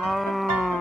음.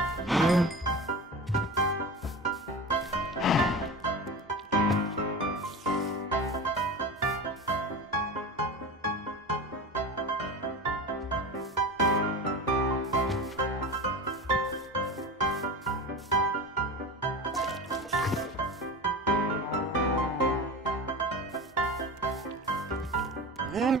음.